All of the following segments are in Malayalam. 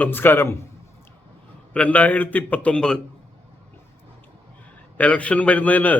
നമസ്കാരം. രണ്ടായിരത്തി പത്തൊമ്പത് എലക്ഷൻ വരുന്നതിന്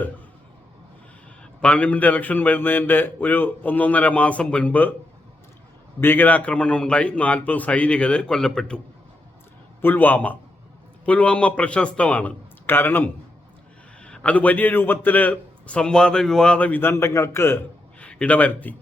പാർലമെന്റ് എലക്ഷൻ വരുന്നതിന്റെ ഒരു ഒന്നൊന്നര മാസം മുൻപ് ഭീകരാക്രമണം ഉണ്ടായി നാൽപ്പത് സൈനികർ കൊല്ലപ്പെട്ടു. പുൽവാമ. പുൽവാമ പ്രശസ്തമാണ്. കാരണം അത് വലിയ രൂപത്തിൽ സംവാദ വിവാദ വിദണ്ഡങ്ങൾക്ക് ഇടവരുത്തി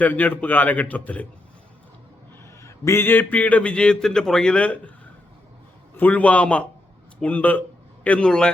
തിരഞ്ഞെടുപ്പ് കാലഘട്ടത്തിൽ ബി ജെ പിയുടെ വിജയത്തിന്റെ പുറകിൽ പുൽവാമ ഉണ്ട് എന്നുള്ള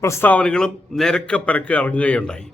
പ്രസ്താവനകളും നിരക്കപ്പരക്ക് ഇറങ്ങുകയുണ്ടായി.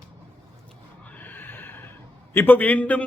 ഇപ്പോൾ വീണ്ടും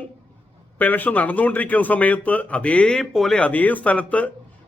ഇലക്ഷൻ നടന്നുകൊണ്ടിരിക്കുന്ന സമയത്ത് അതേപോലെ അതേ സ്ഥലത്ത്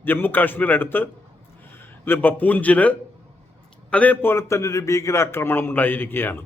ജമ്മു കാശ്മീർ അടുത്ത് ഇതിപ്പോൾ പൂഞ്ചിൽ അതേപോലെ തന്നെ ഒരു ഭീകരാക്രമണം ഉണ്ടായിരിക്കുകയാണ്.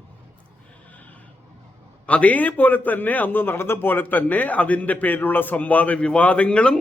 അതേപോലെ തന്നെ അന്ന് നടന്ന പോലെ തന്നെ അതിന്റെ പേരിലുള്ള സംവാദ വിവാദങ്ങളും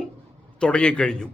തുടങ്ങിക്കഴിഞ്ഞു.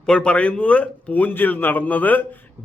ഇപ്പോൾ പറയുന്നത് പൂഞ്ചിൽ നടന്നത്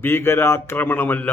ഭീകരാക്രമണമല്ല.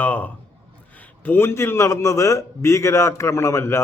പൂഞ്ചിൽ നടന്നത് ഭീകരാക്രമണമല്ല.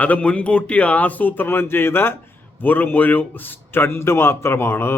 അത് മുൻകൂട്ടി ആസൂത്രണം ചെയ്ത വെറും ഒരു സ്റ്റണ്ട് മാത്രമാണ്.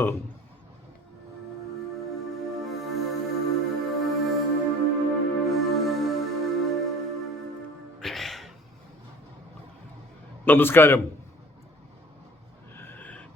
നമസ്കാരം.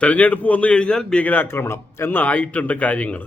തെരഞ്ഞെടുപ്പ് വന്നു കഴിഞ്ഞാൽ ഭീകരാക്രമണം എന്നായിട്ടുണ്ട് കാര്യങ്ങൾ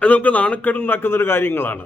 അത് നമുക്ക് നാണക്കേടുണ്ടാക്കുന്ന ഒരു കാര്യങ്ങളാണ്.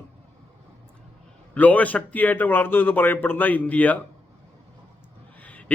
ലോകശക്തിയായിട്ട് വളർന്നു എന്ന് പറയപ്പെടുന്ന ഇന്ത്യ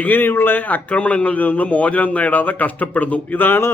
ഇങ്ങനെയുള്ള ആക്രമണങ്ങളിൽ നിന്ന് മോചനം നേടാതെ കഷ്ടപ്പെടുന്നു. ഇതാണ്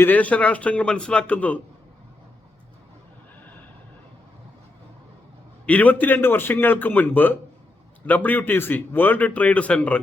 വിദേശ രാഷ്ട്രങ്ങൾ മനസ്സിലാക്കുന്നത്. ഇരുപത്തിരണ്ട് വർഷങ്ങൾക്ക് മുൻപ് W T C world trade centre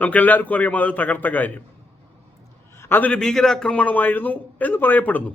നമുക്കെല്ലാവർക്കും അറിയാം അത് തകർത്ത കാര്യം. അതൊരു ഭീകരാക്രമണമായിരുന്നു എന്ന് പറയപ്പെടുന്നു.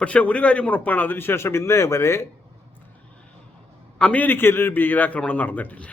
പക്ഷേ ഒരു കാര്യം ഉറപ്പാണ് അതിനുശേഷം ഇന്നേ വരെ അമേരിക്കയിൽ ഒരു ഭീകരാക്രമണം നടന്നിട്ടില്ല.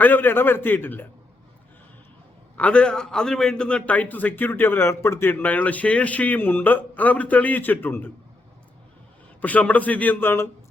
അതിനവർ ഇടവരുത്തിയിട്ടില്ല. അത് അതിന് വേണ്ടുന്ന ടൈറ്റ് സെക്യൂരിറ്റി അവർ ഏർപ്പെടുത്തിയിട്ടുണ്ട്. അതിനുള്ള ശേഷിയും ഉണ്ട് അത് അവർ തെളിയിച്ചിട്ടുണ്ട്. പക്ഷെ നമ്മുടെ സ്ഥിതി എന്താണ്?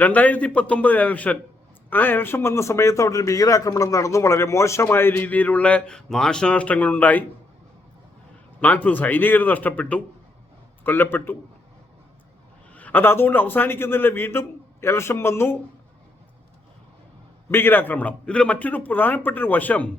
രണ്ടായിരത്തി പത്തൊമ്പത് ഇലക്ഷൻ ആ ഇലക്ഷൻ വന്ന സമയത്ത് അവിടെ ഒരു ഭീകരാക്രമണം നടന്നു. വളരെ മോശമായ രീതിയിലുള്ള നാശനഷ്ടങ്ങളുണ്ടായി. നാൽപ്പത് സൈനികർ നഷ്ടപ്പെട്ടു കൊല്ലപ്പെട്ടു. അത് അതുകൊണ്ട് അവസാനിക്കുന്നില്ല. വീണ്ടും ഇലക്ഷൻ വന്നു. ഭീകരാക്രമണം. ഇതിൽ മറ്റൊരു പ്രധാനപ്പെട്ടൊരു വശം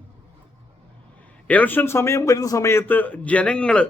ഇലക്ഷൻ സമയം വരുന്ന സമയത്ത് ജനങ്ങൾ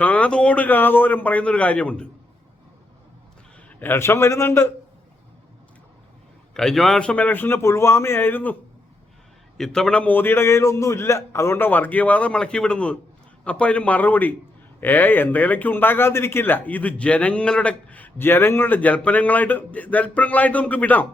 കാതോട് കാതോരം പറയുന്നൊരു കാര്യമുണ്ട്. ഇലക്ഷൻ വരുന്നുണ്ട്. കഴിഞ്ഞ വർഷം ഇലക്ഷന് പുൽവാമയായിരുന്നു. ഇത്തവണ മോദിയുടെ കയ്യിലൊന്നുമില്ല. അതുകൊണ്ടാണ് വർഗീയവാദം ഇളക്കി വിടുന്നത്. അപ്പോൾ അതിന് മറുപടി ഏ എന്തെങ്കിലുമൊക്കെ ഉണ്ടാകാതിരിക്കില്ല. ഇത് ജനങ്ങളുടെ ജനങ്ങളുടെ ജൽപ്പനങ്ങളായിട്ട് ജൽപ്പനങ്ങളായിട്ട് നമുക്ക് വിടാം.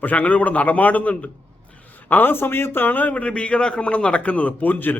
പക്ഷെ അങ്ങനെ ഇവിടെ നടമാടുന്നുണ്ട്. ആ സമയത്താണ് ഇവിടെ ഭീകരാക്രമണം നടക്കുന്നത് പൂഞ്ചിൽ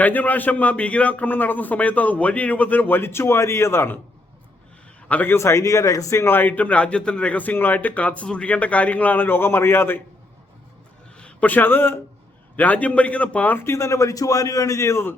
കഴിഞ്ഞ പ്രാവശ്യം ആ ഭീകരാക്രമണം നടന്ന സമയത്ത് അത് വലിയ രൂപത്തിൽ വലിച്ചു വാരിയതാണ് അതൊക്കെ സൈനിക രഹസ്യങ്ങളായിട്ടും രാജ്യത്തിന്റെ രഹസ്യങ്ങളായിട്ട് കാത്തു സൂക്ഷിക്കേണ്ട കാര്യങ്ങളാണ് ലോകം അറിയാതെ പക്ഷെ അത് രാജ്യം ഭരിക്കുന്ന പാർട്ടി തന്നെ വലിച്ചു വാരുകയാണ് ചെയ്തത്.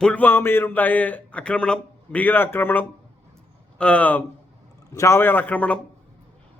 പുൽവാമയിലുണ്ടായ ആക്രമണം ഭീകരാക്രമണം ചാവയർ ആക്രമണം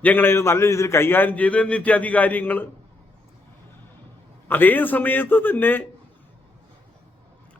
ഞങ്ങളതിന് നല്ല രീതിയിൽ കൈകാര്യം ചെയ്തു എന്നിത്യാദി കാര്യങ്ങൾ. അതേ സമയത്ത് തന്നെ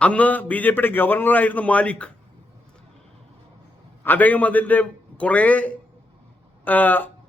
അന്ന് ബി ജെ പിയുടെ ഗവർണറായിരുന്ന മാലിക് അദ്ദേഹം അതിന്റെ കുറേ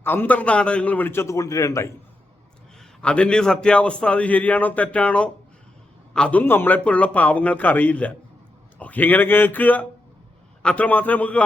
അന്തർനാടകങ്ങൾ വെളിച്ചത്ത് കൊണ്ടുവരേണ്ടായി അതിന്റെ സത്യാവസ്ഥ അത് ശരിയാണോ തെറ്റാണോ അതും നമ്മളെപ്പോലുള്ള പാവങ്ങൾക്ക് അറിയില്ല ഒക്കെ ഇങ്ങനെ കേൾക്കുക. അത്രമാത്രമേ നമുക്ക്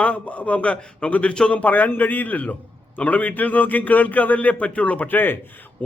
നമുക്ക് നമുക്ക് തിരിച്ചൊന്നും പറയാൻ കഴിയില്ലല്ലോ. നമ്മുടെ വീട്ടിൽ നോക്കി കേൾക്കുക അതല്ലേ പറ്റുള്ളൂ. പക്ഷേ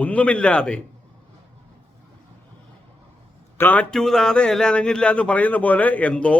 ഒന്നുമില്ലാതെ കാറ്റൂതാതെ ഇല അനങ്ങില്ല എന്ന് പറയുന്ന പോലെ എന്തോ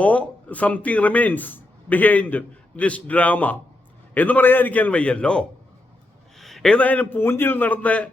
something remains behind this drama എന്ന് പറയാതിരിക്കാൻ വയ്യല്ലോ. ഏതായാലും പൂഞ്ചിൽ നടന്ന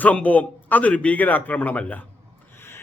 സംഭവം അതൊരു ഭീകരാക്രമണമല്ല.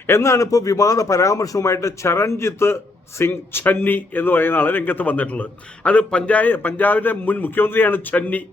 എന്നാണ് ഇപ്പോൾ വിവാദ പരാമർശവുമായിട്ട് ചരൺജിത്ത് സിംഗ് ഛന്നി എന്ന് പറയുന്ന ആൾ രംഗത്ത് വന്നിട്ടുള്ളത്. അത് പഞ്ചായ പഞ്ചാബിലെ മുൻ മുഖ്യമന്ത്രിയാണ് ഛന്നി.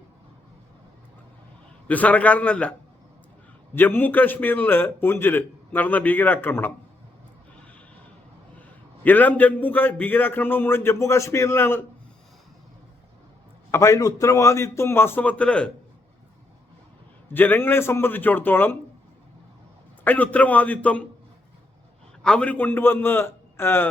നിസ്സാരക്കാരനല്ല ജമ്മു കാശ്മീരിൽ പൂഞ്ചിൽ നടന്ന ഭീകരാക്രമണം. എല്ലാം ജമ്മു ഭീകരാക്രമണം മുഴുവൻ ജമ്മു കാശ്മീരിലാണ്. അപ്പം അതിന്റെ ഉത്തരവാദിത്വം വാസ്തവത്തിൽ ജനങ്ങളെ സംബന്ധിച്ചിടത്തോളം അതിന്റെ ഉത്തരവാദിത്വം അവർ കൊണ്ടുവന്ന്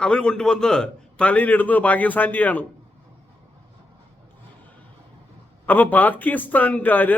അവർ കൊണ്ടുവന്ന് തലയിലിടുന്നത് പാകിസ്ഥാന്റെയാണ് അപ്പോൾ പാകിസ്ഥാൻകാർ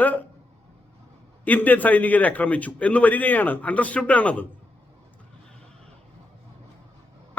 ഇന്ത്യൻ സൈനികരെ ആക്രമിച്ചു എന്ന് വരികയാണ്. അണ്ടർസ്റ്റുഡ് ആണത്.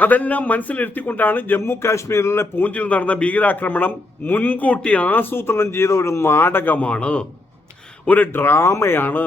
അതെല്ലാം മനസ്സിലിരുത്തിക്കൊണ്ടാണ് ജമ്മു കാശ്മീരിലെ പൂഞ്ചിൽ നടന്ന ഭീകരാക്രമണം മുൻകൂട്ടി ആസൂത്രണം ചെയ്ത ഒരു നാടകമാണ്. ഒരു ഡ്രാമയാണ്.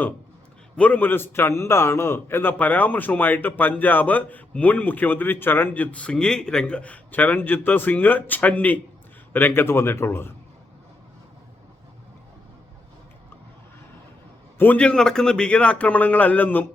വെറും ഒരു സ്റ്റണ്ടാണ് എന്ന പരാമർശവുമായിട്ട് പഞ്ചാബ് മുൻ മുഖ്യമന്ത്രി ചരൺജിത്ത് സിംഗ് രംഗ ചരൺജിത്ത് സിംഗ് ഛന്നി രംഗത്ത് വന്നിട്ടുള്ളത്. പൂഞ്ചിൽ നടക്കുന്ന ഭീകരാക്രമണങ്ങളല്ലെന്നും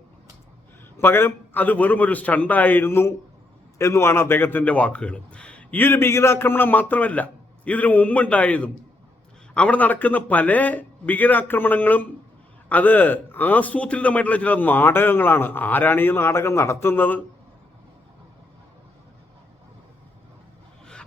പകരം അത് വെറുമൊരു സ്റ്റണ്ടായിരുന്നു എന്നുമാണ് അദ്ദേഹത്തിന്റെ വാക്കുകൾ. ഈ ഒരു ഭീകരാക്രമണം മാത്രമല്ല ഇതിനു മുമ്പുണ്ടായതും അവിടെ നടക്കുന്ന പല ഭീകരാക്രമണങ്ങളും അത് ആസൂത്രിതമായിട്ടുള്ള ചില നാടകങ്ങളാണ്. ആരാണ് ഈ നാടകം നടത്തുന്നത്?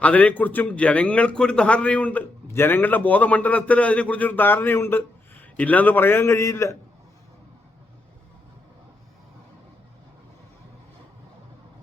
അതിനെക്കുറിച്ചും ജനങ്ങൾക്കൊരു ധാരണയുണ്ട്. ജനങ്ങളുടെ ബോധമണ്ഡലത്തിൽ അതിനെക്കുറിച്ചൊരു ധാരണയുണ്ട്. ഇല്ലെന്ന് പറയാൻ കഴിയില്ല.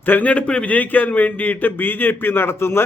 തെരഞ്ഞെടുപ്പിൽ വിജയിക്കാൻ വേണ്ടിയിട്ട് ബി ജെ പി നടത്തുന്ന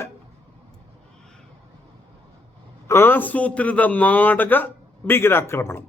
ആസൂത്രിത നാടക ഭീകരാക്രമണം.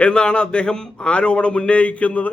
എന്നാണ് അദ്ദേഹം ആരോപണം ഉന്നയിക്കുന്നത്.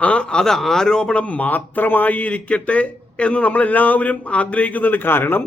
ആ അത് ആരോപണം മാത്രമായിരിക്കട്ടെ എന്ന് നമ്മളെല്ലാവരും ആഗ്രഹിക്കുന്നുണ്ട് കാരണം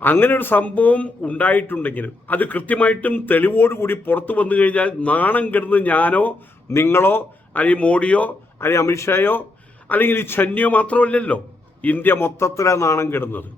അങ്ങനെ ഒരു സംഭവം ഉണ്ടായിട്ടുണ്ടെങ്കിലും അത് കൃത്യമായിട്ടും തെളിവോടുകൂടി പുറത്തു വന്നു കഴിഞ്ഞാൽ നാണം കെടുന്ന് ഞാനോ നിങ്ങളോ അല്ലെങ്കിൽ മോഡിയോ അല്ലെങ്കിൽ അമിത്ഷായോ അല്ലെങ്കിൽ ഈ ചെന്നിയോ മാത്രമല്ലല്ലോ ഇന്ത്യ മൊത്തത്തിലാണ് നാണം കെടുന്നത്.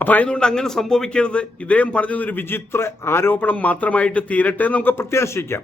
അപ്പം അതുകൊണ്ട് അങ്ങനെ സംഭവിക്കരുത്. ഇദ്ദേഹം പറഞ്ഞത് ഒരു വിചിത്ര ആരോപണം മാത്രമായിട്ട് തീരട്ടെ നമുക്ക് പ്രത്യാശിക്കാം.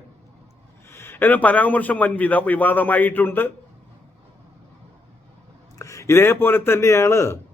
എന്നാൽ പരാമർശം വൻ വിധ വിവാദമായിട്ടുണ്ട്. ഇതേപോലെ തന്നെയാണ്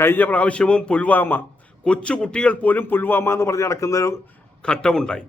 കഴിഞ്ഞ പ്രാവശ്യവും പുൽവാമ കൊച്ചു കുട്ടികൾ പോലും പുൽവാമ എന്ന് പറഞ്ഞ് നടക്കുന്ന ഒരു ഘട്ടമുണ്ടായി.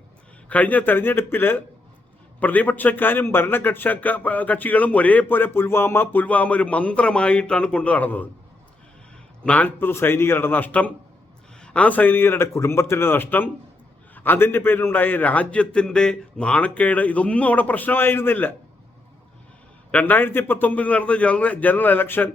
കഴിഞ്ഞ തെരഞ്ഞെടുപ്പിൽ പ്രതിപക്ഷക്കാരും ഭരണകക്ഷ കക്ഷികളും ഒരേപോലെ പുൽവാമ പുൽവാമ ഒരു മന്ത്രമായിട്ടാണ് കൊണ്ടു നടന്നത്. നാൽപ്പത് സൈനികരുടെ നഷ്ടം ആ സൈനികരുടെ കുടുംബത്തിന്റെ നഷ്ടം അതിന്റെ പേരിലുണ്ടായ രാജ്യത്തിന്റെ നാണക്കേട് ഇതൊന്നും അവിടെ പ്രശ്നമായിരുന്നില്ല. രണ്ടായിരത്തി പത്തൊമ്പതിൽ നടന്ന ജനറൽ ജനറൽ ഇലക്ഷൻ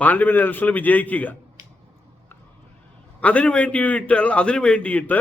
പാർലമെന്റ് ഇലക്ഷനിൽ വിജയിക്കുക. അതിനു വേണ്ടിയിട്ട് അതിനു വേണ്ടിയിട്ട്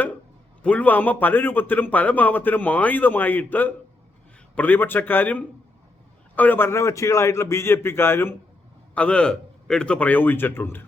പുൽവാമ പല രൂപത്തിലും പല ഭാവത്തിലും ആയുധമായിട്ട് പ്രതിപക്ഷക്കാരും അവരെ ഭരണകക്ഷികളായിട്ടുള്ള ബി ജെ പിക്കാരും അത് എടുത്ത് പ്രയോഗിച്ചിട്ടുണ്ട്.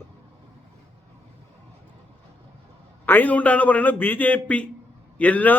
ആയതുകൊണ്ടാണ് പറയുന്നത് ബി ജെ പി എല്ലാ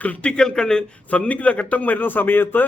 ക്രിട്ടിക്കൽ കണ്ണി സന്നിഗ്ധ ഘട്ടം വരുന്ന സമയത്ത്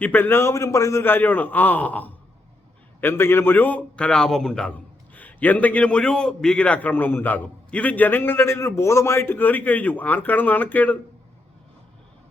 ഇപ്പം എല്ലാവരും പറയുന്നൊരു കാര്യമാണ് ആ എന്തെങ്കിലും ഒരു കലാപമുണ്ടാകും എന്തെങ്കിലും ഒരു ഭീകരാക്രമണം ഉണ്ടാകും ഇത് ജനങ്ങളുടെ ഇടയിൽ ഒരു ബോധമായിട്ട് കയറിക്കഴിഞ്ഞു ആർക്കാണ് നാണക്കേട്?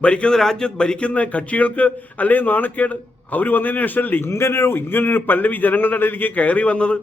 ഭരിക്കുന്ന രാജ്യം ഭരിക്കുന്ന കക്ഷികൾക്ക് അല്ലെങ്കിൽ നാണക്കേട്. അവർ വന്നതിന് ശേഷം ഇങ്ങനൊരു ഇങ്ങനൊരു പല്ലവി ജനങ്ങളുടെ ഇടയിലേക്ക് കയറി വന്നത്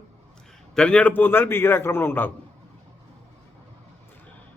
തെരഞ്ഞെടുപ്പ് വന്നാൽ ഭീകരാക്രമണം ഉണ്ടാകും.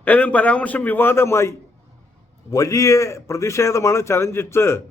ഏതായാലും പരാമർശം വിവാദമായി. വലിയ പ്രതിഷേധമാണ് ചലഞ്ചിട്ട്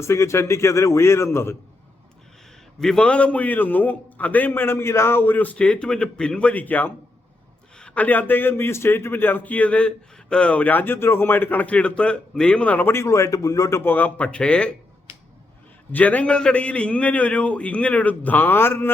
സിംഗ് ചണ്ടിക്കെതിരെ ഉയരുന്നത്. വിവാദം ഉയരുന്നു. അദ്ദേഹം വേണമെങ്കിൽ ആ ഒരു സ്റ്റേറ്റ്മെന്റ് പിൻവലിക്കാം. അല്ലെങ്കിൽ അദ്ദേഹം ഈ സ്റ്റേറ്റ്മെന്റ് ഇറക്കിയത് രാജ്യദ്രോഹമായിട്ട് കണക്കിലെടുത്ത് നിയമ നടപടികളുമായിട്ട് മുന്നോട്ട് പോകാം. പക്ഷേ ജനങ്ങളുടെ ഇടയിൽ ഇങ്ങനെയൊരു ഇങ്ങനെയൊരു ധാരണ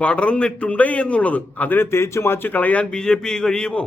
പടർന്നിട്ടുണ്ട് എന്നുള്ളത് അതിനെ തേച്ചു മാച്ച് കളയാൻ ബി ജെ പി കഴിയുമോ?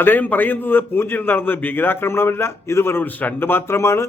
അദ്ദേഹം പറയുന്നത് പൂഞ്ചിൽ നടന്നത് ഭീകരാക്രമണമല്ല ഇത് വെറും ഒരു സ്റ്റണ്ട് മാത്രമാണ്.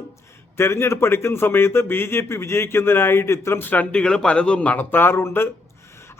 തെരഞ്ഞെടുപ്പ് എടുക്കുന്ന സമയത്ത് ബി ജെ പി വിജയിക്കുന്നതിനായിട്ട് ഇത്തരം സ്റ്റണ്ടുകൾ പലതും നടത്താറുണ്ട്.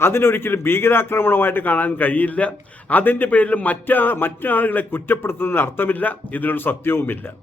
അതിനൊരിക്കലും ഭീകരാക്രമണമായിട്ട് കാണാൻ കഴിയില്ല. അതിന്റെ പേരിൽ മറ്റാ മറ്റാളുകളെ കുറ്റപ്പെടുത്തുന്നതിന് അർത്ഥമില്ല. ഇതിനൊരു സത്യവുമില്ല.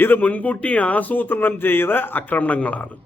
ഇത് മുൻകൂട്ടി ആസൂത്രണം ചെയ്ത ആക്രമണങ്ങളാണ്.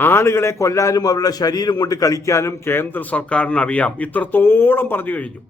ആളുകളെ കൊല്ലാനും അവരുടെ ശരീരം കൊണ്ട് കളിക്കാനും കേന്ദ്ര സർക്കാരിന് അറിയാം ഇത്രത്തോളം പറഞ്ഞു കഴിഞ്ഞു.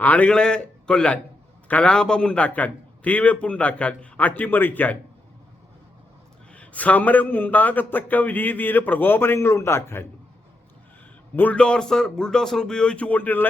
ആളുകളെ കൊല്ലാൻ കലാപമുണ്ടാക്കാൻ തീവെപ്പുണ്ടാക്കാൻ അട്ടിമറിക്കാൻ സമരം ഉണ്ടാകത്തക്ക രീതിയിൽ പ്രകോപനങ്ങൾ ഉണ്ടാക്കാൻ ബുൾഡോസർ ബുൾഡോസർ ഉപയോഗിച്ചുകൊണ്ടുള്ള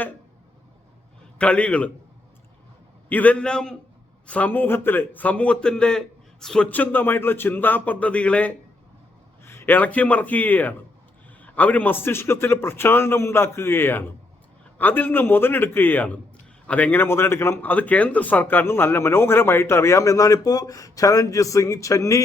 കളികൾ. ഇതെല്ലാം സമൂഹത്തിൽ സമൂഹത്തിന്റെ സ്വച്ഛന്തമായിട്ടുള്ള ചിന്താ പദ്ധതികളെ ഇളക്കി മറക്കുകയാണ് അവർ മസ്തിഷ്കത്തിൽ പ്രക്ഷാളനം ഉണ്ടാക്കുകയാണ് അതിൽ നിന്ന് മുതലെടുക്കുകയാണ്. അതെങ്ങനെ മുതലെടുക്കണം? അത് കേന്ദ്ര സർക്കാരിന് നല്ല മനോഹരമായിട്ട് അറിയാം എന്നാണ് ഇപ്പോൾ ചരൺജിത് സിംഗ് ചന്നി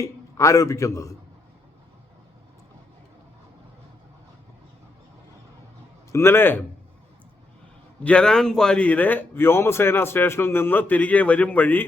ആരോപിക്കുന്നത്. ഇന്നലെ ജരാൻവാലിയിലെ വ്യോമസേനാ സ്റ്റേഷനിൽ നിന്ന് തിരികെ വരും വഴി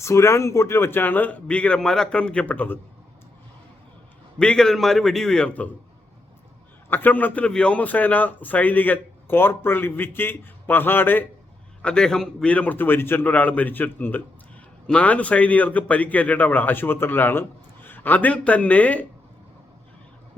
സുരാൻകോട്ടിൽ വെച്ചാണ് ഭീകരന്മാർ ആക്രമിക്കപ്പെട്ടത്. ഭീകരന്മാർ വെടിയുയർത്തത്. ആക്രമണത്തിൽ വ്യോമസേന സൈനികൻ കോർപ്പറൽ വിക്കി പഹാഡെ അദ്ദേഹം വീരമൃത്യു വരിച്ചിട്ടുണ്ട് ഒരാൾ മരിച്ചിട്ടുണ്ട്. നാല് സൈനികർക്ക് പരിക്കേറ്റിട്ട് അവിടെ ആശുപത്രിയിലാണ്. അതിൽ തന്നെ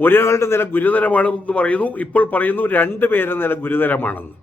ഒരാളുടെ നില ഗുരുതരമാണെന്ന് പറയുന്നു. ഇപ്പോൾ പറയുന്നു രണ്ട് പേരുടെ നില ഗുരുതരമാണെന്ന്.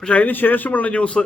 പക്ഷെ അതിന് ശേഷമുള്ള ന്യൂസ്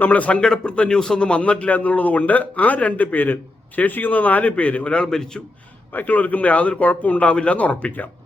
നമ്മളെ സങ്കടപ്പെടുത്ത ന്യൂസ് ഒന്നും വന്നിട്ടില്ല എന്നുള്ളത് കൊണ്ട് ആ രണ്ട് പേര് ശേഷിക്കുന്ന നാല് പേര് ഒരാൾ മരിച്ചു. ബാക്കിയുള്ളവർക്കും യാതൊരു കുഴപ്പവും ഉണ്ടാവില്ല എന്ന് ഉറപ്പിക്കാം.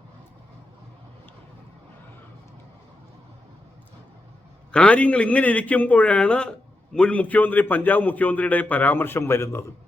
കാര്യങ്ങൾ ഇങ്ങനെ ഇരിക്കുമ്പോഴാണ് മുൻ മുഖ്യമന്ത്രി പഞ്ചാബ് മുഖ്യമന്ത്രിയുടെ പരാമർശം വരുന്നത്.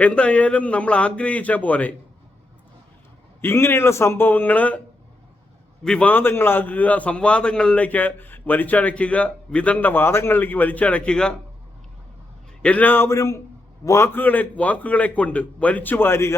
എന്തായാലും നമ്മൾ ആഗ്രഹിച്ച പോലെ ഇങ്ങനെയുള്ള സംഭവങ്ങൾ വിവാദങ്ങളാകുക സംവാദങ്ങളിലേക്ക് വലിച്ചടയ്ക്കുക വിതണ്ട വാദങ്ങളിലേക്ക് വലിച്ചടയ്ക്കുക എല്ലാവരും വാക്കുകളെ വാക്കുകളെ കൊണ്ട് വലിച്ചു വാരുക.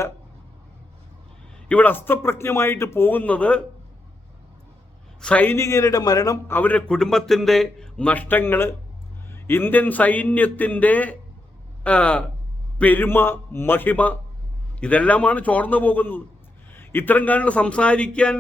ഇവിടെ അസ്തപ്രജ്ഞമായിട്ട് പോകുന്നത് സൈനികരുടെ മരണം അവരുടെ കുടുംബത്തിന്റെ നഷ്ടങ്ങൾ ഇന്ത്യൻ സൈന്യത്തിന്റെ പെരുമ മഹിമ ഇതെല്ലാമാണ് ചോർന്നു പോകുന്നത്. ഇത്തരം കാര്യങ്ങൾ സംസാരിക്കാൻ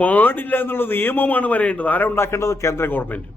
പാടില്ല എന്നുള്ള നിയമമാണ് വരേണ്ടത്. ആരാ ഉണ്ടാക്കേണ്ടത്? കേന്ദ്ര ഗവൺമെന്റ്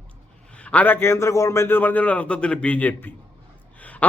ആരാ കേന്ദ്ര ഗവൺമെന്റ് എന്ന് പറഞ്ഞ അർത്ഥത്തിൽ ബി ജെ പി.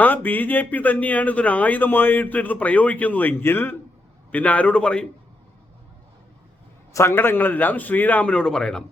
ആ ബി ജെ പി തന്നെയാണ് ഇതൊരു ആയുധമായിട്ട് എടുത്ത് പ്രയോഗിക്കുന്നതെങ്കിൽ പിന്നെ ആരോട് പറയും? സങ്കടങ്ങളെല്ലാം ശ്രീരാമനോട് പറയണം.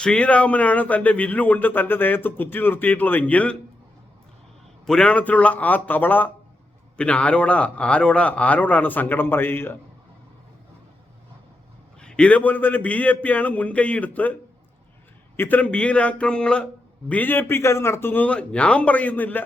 ശ്രീരാമനാണ് തന്റെ വില്ലുകൊണ്ട് തന്റെ ദേഹത്ത് കുത്തി നിർത്തിയിട്ടുള്ളതെങ്കിൽ പുരാണത്തിലുള്ള ആ തവള പിന്നെ ആരോടാ ആരോടാ ആരോടാണ് സങ്കടം പറയുക? ഇതേപോലെ തന്നെ ബി ജെ പിയാണ് മുൻകൈയെടുത്ത് ഇത്തരം ഭീകരാക്രമങ്ങൾ ബി ജെ പിക്കാർ നടത്തുന്നത് ഞാൻ പറയുന്നില്ല.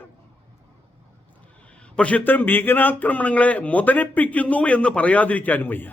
പക്ഷെ ഇത്തരം ഭീകരാക്രമണങ്ങളെ മുതലിപ്പിക്കുന്നു എന്ന് പറയാതിരിക്കാനും വയ്യ.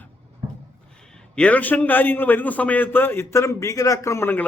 ഇലക്ഷൻ കാര്യങ്ങൾ വരുന്ന സമയത്ത് ഇത്തരം ഭീകരാക്രമണങ്ങൾ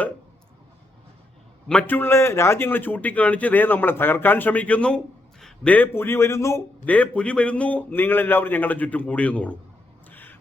മറ്റുള്ള രാജ്യങ്ങൾ ചൂണ്ടിക്കാണിച്ച് ദേ നമ്മളെ തകർക്കാൻ ശ്രമിക്കുന്നു. ദേ പുലി വരുന്നു. ദേ പുലി വരുന്നു. നിങ്ങളെല്ലാവരും ഞങ്ങളുടെ ചുറ്റും കൂടി നിന്നോളൂ.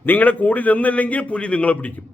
നിങ്ങളെ കൂടി നിന്നില്ലെങ്കിൽ പുലി നിങ്ങളെ പിടിക്കും.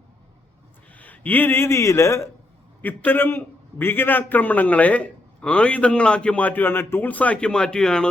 ഈ രീതിയിൽ ഇത്തരം ഭീകരാക്രമണങ്ങളെ ആയുധങ്ങളാക്കി മാറ്റുകയാണ് ടൂൾസാക്കി മാറ്റുകയാണ്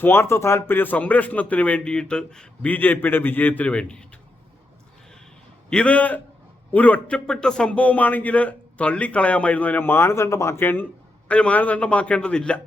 സ്വാർത്ഥ താല്പര്യ സംരക്ഷണത്തിന് വേണ്ടിയിട്ട് ബി ജെ പിയുടെ വിജയത്തിന് വേണ്ടിയിട്ട്. ഇത് ഒരു ഒറ്റപ്പെട്ട സംഭവമാണെങ്കിൽ തള്ളിക്കളയാമായിരുന്നു അതിനെ മാനദണ്ഡമാക്കേ അതിനെ മാനദണ്ഡമാക്കേണ്ടതില്ല.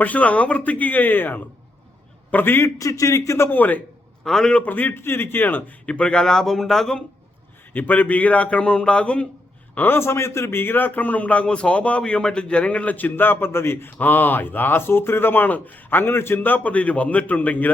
പക്ഷെ ഇത് ആവർത്തിക്കുകയാണ്. പ്രതീക്ഷിച്ചിരിക്കുന്ന പോലെ ആളുകൾ പ്രതീക്ഷിച്ചിരിക്കുകയാണ്. ഇപ്പോൾ കലാപം ഉണ്ടാകും. ഇപ്പോൾ ഭീകരാക്രമണം ഉണ്ടാകും. ആ സമയത്ത് ഭീകരാക്രമണം ഉണ്ടാകുമ്പോൾ സ്വാഭാവികമായിട്ട് ജനങ്ങളുടെ ചിന്താ പദ്ധതി ആ ഇത് ആസൂത്രിതമാണ്. അങ്ങനെ ഒരു ചിന്താ പദ്ധതി വന്നിട്ടുണ്ടെങ്കിൽ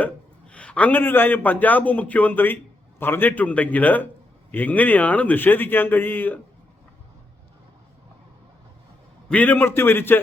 അങ്ങനെ ഒരു കാര്യം പഞ്ചാബ് മുഖ്യമന്ത്രി പറഞ്ഞിട്ടുണ്ടെങ്കിൽ എങ്ങനെയാണ് നിഷേധിക്കാൻ കഴിയുക? വീരമൃത്യു വരിച്ച്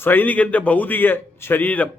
സൈനികന്റെ ഭൗതിക ശരീരം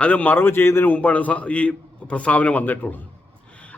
അത് മറവ് ചെയ്യുന്നതിന് മുമ്പാണ് ഈ പ്രസ്താവന വന്നിട്ടുള്ളത്.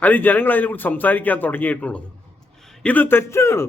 അതിൽ ജനങ്ങൾ അതിനെക്കുറിച്ച് സംസാരിക്കാൻ തുടങ്ങിയിട്ടുള്ളത്. ഇത് തെറ്റാണ്.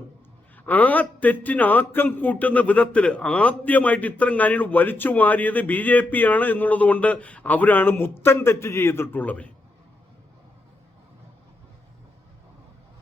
ആ തെറ്റിനാക്കം കൂട്ടുന്ന വിധത്തിൽ ആദ്യമായിട്ട് ഇത്തരം കാര്യങ്ങൾ വലിച്ചു മാറിയത് ബി ജെ പി ആണ് എന്നുള്ളത് കൊണ്ട് അവരാണ് മുത്തൻ തെറ്റ് ചെയ്തിട്ടുള്ളവർ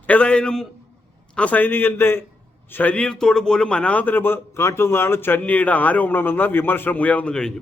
ഏതായാലും ആ സൈനികന്റെ ശരീരത്തോട് പോലും അനാദരവ് കാട്ടുന്നതാണ് ചന്നിയുടെ ആരോപണമെന്ന വിമർശനം ഉയർന്നു കഴിഞ്ഞു.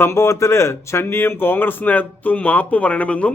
സംഭവത്തിൽ ചന്നിയും കോൺഗ്രസ് നേതൃത്വവും മാപ്പ് പറയണമെന്നും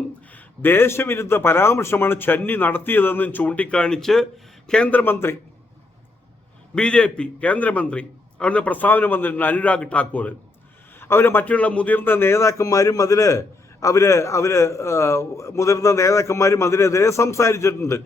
ദേശവിരുദ്ധ പരാമർശമാണ് ചന്നി നടത്തിയതെന്നും ചൂണ്ടിക്കാണിച്ച് കേന്ദ്രമന്ത്രി ബി ജെ പി കേന്ദ്രമന്ത്രി അവരുടെ പ്രസ്താവന വന്നിട്ടുണ്ട് അനുരാഗ് ഠാക്കൂർ. അവർ മറ്റുള്ള മുതിർന്ന നേതാക്കന്മാരും അതിൽ അവർ അവർ മുതിർന്ന നേതാക്കന്മാരും അതിനെതിരെ സംസാരിച്ചിട്ടുണ്ട്.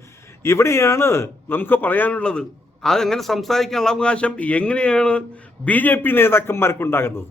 ഇവിടെയാണ് നമുക്ക് പറയാനുള്ളത് അതങ്ങനെ സംസാരിക്കാനുള്ള അവകാശം? എങ്ങനെയാണ് ബി ജെ പി നേതാക്കന്മാർക്കുണ്ടാകുന്നത്?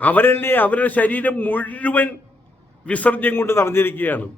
അവരല്ലേ അവരുടെ ശരീരം മുഴുവൻ വിസർജ്യം കൊണ്ട് നിറഞ്ഞിരിക്കുകയാണ്.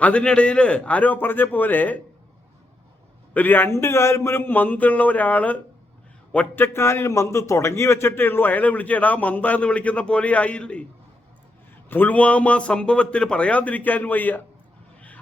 അതിനിടയിൽ ആരോ പറഞ്ഞ പോലെ രണ്ട് കാൽമലും മന്തുള്ള ഒരാൾ ഒറ്റക്കാലിൽ മന്ത് തുടങ്ങി വെച്ചിട്ടേ ഉള്ളൂ. അയാളെ വിളിച്ചേടാ മന്ത എന്ന് വിളിക്കുന്ന പോലെ ആയില്ലേ? പുൽവാമ സംഭവത്തിൽ പറയാതിരിക്കാൻ വയ്യ.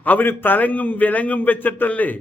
അവർ തലങ്ങും വിലങ്ങും വെച്ചിട്ടല്ലേ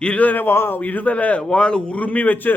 ഇരുതല വാ ഇരുതല വാൾ ഉറുമി വെച്ച്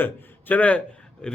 ചില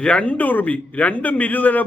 രണ്ട് ഉറുമി രണ്ടും ഇരുതല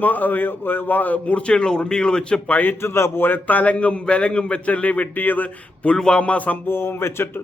മൂർച്ചയുള്ള ഉറുമികൾ വെച്ച് പയറ്റുന്ന പോലെ തലങ്ങും വിലങ്ങും വെച്ചല്ലേ വെട്ടിയത് പുൽവാമ സംഭവം വെച്ചിട്ട്.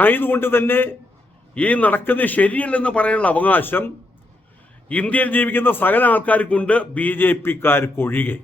ആയതുകൊണ്ട് തന്നെ ഈ നടക്കുന്നത് ശരിയല്ലെന്ന് പറയാനുള്ള അവകാശം ഇന്ത്യയിൽ ജീവിക്കുന്ന സകല ആൾക്കാർക്കുണ്ട് ബി ജെ പിക്കാർക്കൊഴികെ.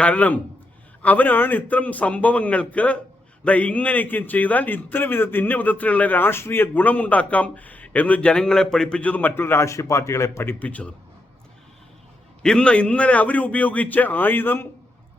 കാരണം അവരാണ് ഇത്തരം സംഭവങ്ങൾക്ക് ദാ ഇങ്ങനെയൊക്കെയും ചെയ്താൽ ഇത്ര വിധത്തിൽ ഇന്ന വിധത്തിലുള്ള രാഷ്ട്രീയ ഗുണമുണ്ടാക്കാം എന്ന് ജനങ്ങളെ പഠിപ്പിച്ചതും മറ്റുള്ള രാഷ്ട്രീയ പാർട്ടികളെ പഠിപ്പിച്ചതും. ഇന്ന് ഇന്നലെ അവർ ഉപയോഗിച്ച ആയുധം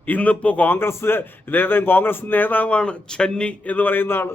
ഇന്നിപ്പോൾ കോൺഗ്രസ് ഏതായാലും കോൺഗ്രസ് നേതാവാണ് ചന്നി എന്ന് പറയുന്ന ആൾ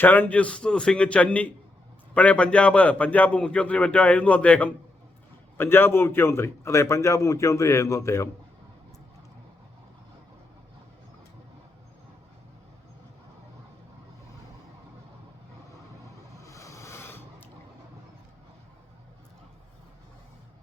ചരൺജിത് സിംഗ് ചന്നി പഴയ പഞ്ചാബ് പഞ്ചാബ് മുഖ്യമന്ത്രി മറ്റോ ആയിരുന്നു അദ്ദേഹം? പഞ്ചാബ് മുഖ്യമന്ത്രി. അതെ പഞ്ചാബ് മുഖ്യമന്ത്രി ആയിരുന്നു അദ്ദേഹം.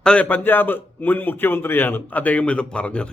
അതെ പഞ്ചാബ് മുൻ മുഖ്യമന്ത്രിയാണ് അദ്ദേഹം ഇത് പറഞ്ഞത്.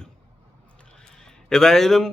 ഏതായാലും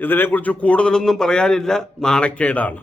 ഇതിനെക്കുറിച്ച് കൂടുതലൊന്നും പറയാനില്ല. നാണക്കേടാണ്.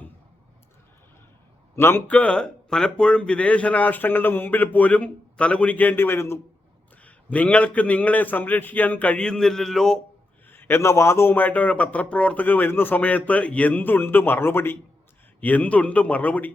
നമുക്ക് പലപ്പോഴും വിദേശ രാഷ്ട്രങ്ങളുടെ മുമ്പിൽ പോലും തലകുനിക്കേണ്ടി വരുന്നു. നിങ്ങൾക്ക് നിങ്ങളെ സംരക്ഷിക്കാൻ കഴിയുന്നില്ലല്ലോ എന്ന വാദവുമായിട്ട് പത്രപ്രവർത്തകർ വരുന്ന സമയത്ത് എന്തുണ്ട് മറുപടി? എന്തുണ്ട് മറുപടി?